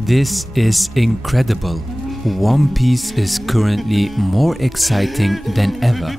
This is incredible. One Piece is currently more exciting than ever.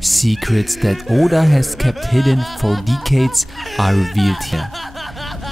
Secrets that Oda has kept hidden for decades are revealed here.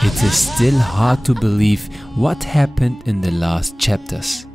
It is still hard to believe what happened in the last chapters.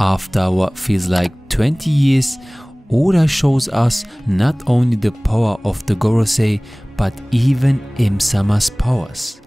After what feels like 20 years, Oda shows us not only the power of the Gorosei but even Im-sama's powers.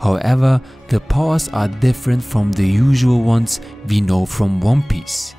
However, the powers are different from the usual ones we know from One Piece,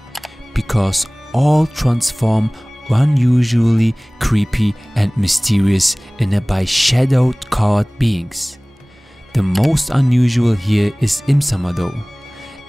because all transform unusually creepy and mysterious in a by shadowed coward beings. The most unusual here is Im-sama though,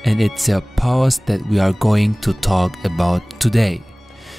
and it's the powers that we are going to talk about today.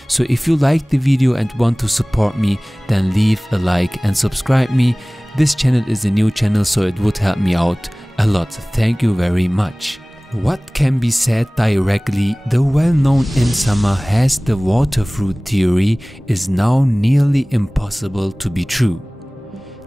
So if you like the video and want to support me, then leave a like and subscribe me. This channel is a new channel so it would help me out a lot. Thank you very much. What can be said directly, the well-known Im-sama has the water fruit theory is now nearly impossible to be true.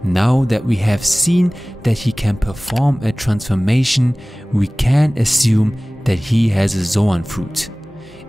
Now that we have seen that he can perform a transformation, we can assume that he has a Zoan fruit.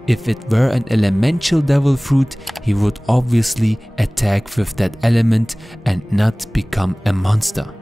If it were an elemental devil fruit, he would obviously attack with that element and not become a monster.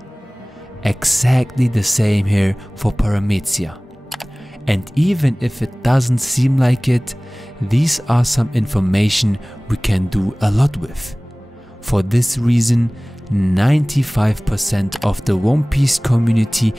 Exactly the same here for Paramecia. And even if it doesn't seem like it, these are some information we can do a lot with. For this reason, 95% of the One Piece community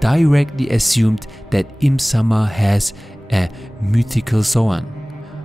directly assumed that Im-sama has a mythical Zoan.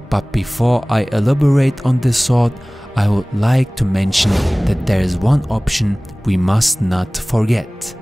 But before I elaborate on this sword, I would like to mention that there is one option we must not forget.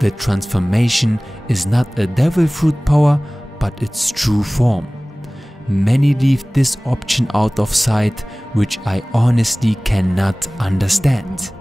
The transformation is not a devil fruit power, but its true form. Many leave this option out of sight, which I honestly cannot understand.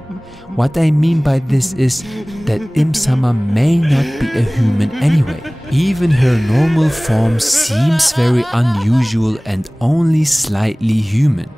What I mean by this is that Im-sama may not be a human anyway. Even her normal form seems very unusual and only slightly human.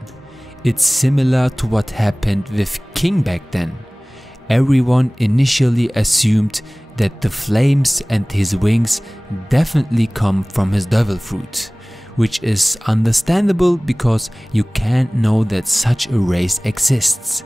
It's similar to what happened with King back then. Everyone initially assumed that the flames and his wings definitely come from his devil fruit, which is understandable because you can't know that such a race exists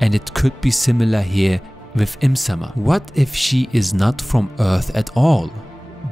and it could be similar here with Im-sama. What if she is not from Earth at all?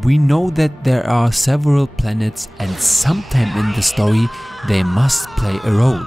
We know that there are several planets and sometime in the story they must play a role.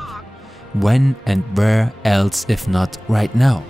When and where else if not right now?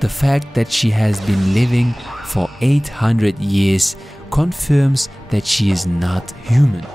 The fact that she has been living for 800 years confirms that she is not human.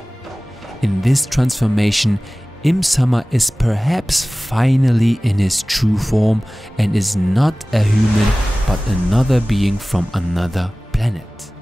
In this transformation, Im-sama is perhaps finally in his true form and is not a human but another being from another planet.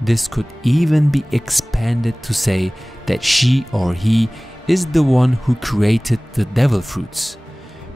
This could even be expanded to say that she or he is the one who created the devil fruits,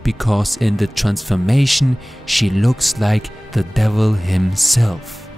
because in the transformation she looks like the devil himself.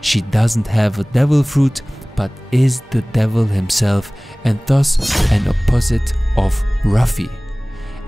She doesn't have a devil fruit but is the devil himself and thus an opposite of Ruffy.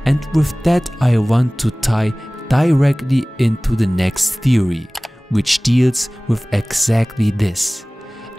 And with that I want to tie directly into the next theory, which deals with exactly this.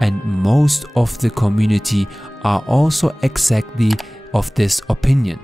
And most of the community are also exactly of this opinion.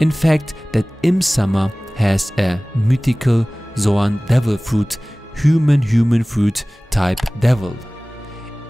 In fact, that Im-sama has a mythical Zoan devil fruit, human human fruit type devil.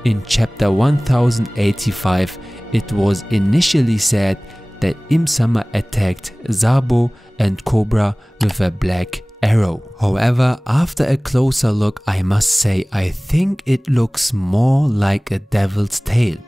In chapter 1085, it was initially said that Im-sama attacked Sabo and Cobra with a black arrow. However, after a closer look, I must say I think it looks more like a devil's tail.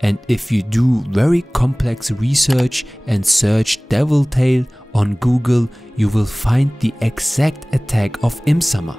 And if you do very complex research and search devil tail on Google, you will find the exact attack of Im-sama.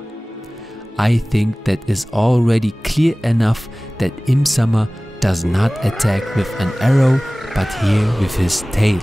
I think that is already clear enough that Im-sama does not attack with an arrow but here with his tail.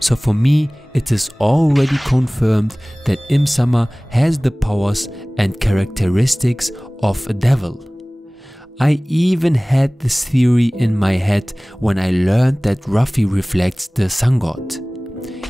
So for me it is already confirmed that Im-sama has the powers and characteristics of a devil. I even had this theory in my head when I learned that Ruffy reflects the sun god.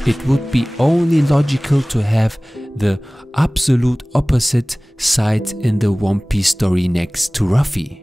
It would be only logical to have the absolute opposite side in the One Piece story next to Ruffy.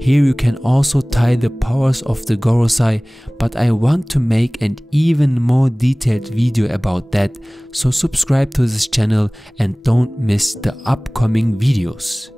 Here you can also tie the powers of the Gorosei, but I want to make an even more detailed video about that, so subscribe to this channel and don't miss the upcoming videos.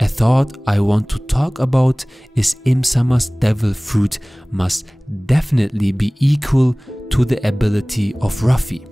A thought I want to talk about is Im Sama's devil fruit must definitely be equal to the ability of Ruffy,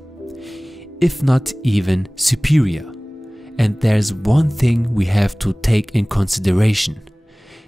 if not even superior. And there's one thing we have to take in consideration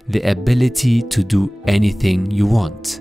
the ability to do anything you want.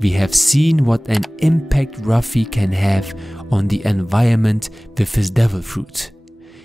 We have seen what an impact Ruffy can have on the environment with his devil fruit.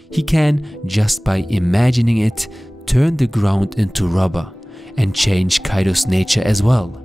He can, just by imagining it, turn the ground into rubber and change Kaido's nature as well.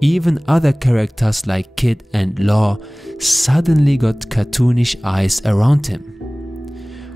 Even other characters like Kid and Law suddenly got cartoonish eyes around him.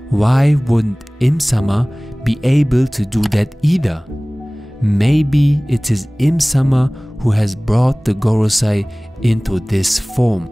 Why wouldn't Im-sama be able to do that either? Maybe it is Im-sama who has brought the Gorosei into this form.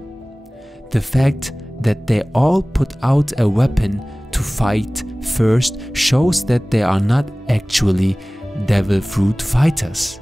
The fact that they all put out a weapon to fight first shows that they are not actually devil fruit fighters.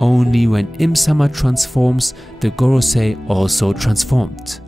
Only when Im-sama transforms, the Gorosei also transformed.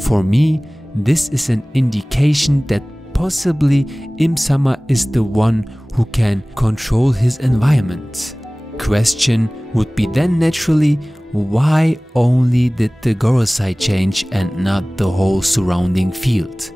For me, this is an indication that possibly Im-sama is the one who can control his environment. Question would be then naturally, why only did the Gorosei change and not the whole surrounding field?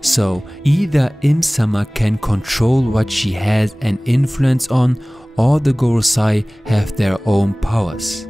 So either Im-sama can control what she has an influence on or the Gorosei have their own powers.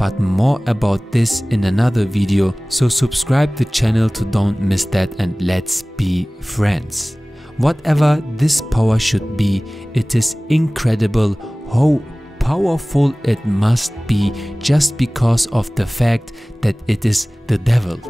But more about this in another video, so subscribe the channel to don't miss that and let's be friends. Whatever this power should be, it is incredible how powerful it must be just because of the fact that it is the devil.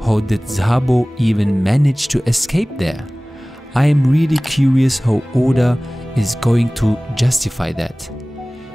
How did Sabo even manage to escape there? I am really curious how Oda is going to justify that.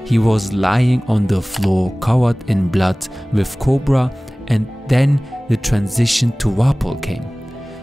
He was lying on the floor covered in blood with Cobra and then the transition to Wapol came.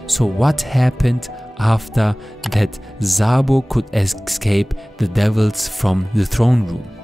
So what happened after that Sabo could escape the devils from the throne room.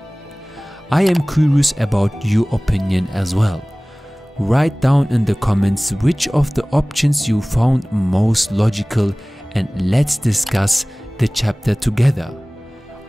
I am curious about your opinion as well. Write down in the comments which of the options you found most logical and let's discuss the chapter together.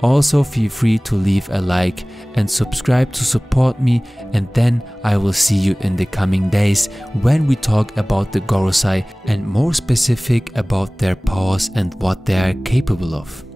Also feel free to leave a like and subscribe to support me and then I will see you in the coming days when we talk about the Gorosei and more specific about their powers and what they are capable of.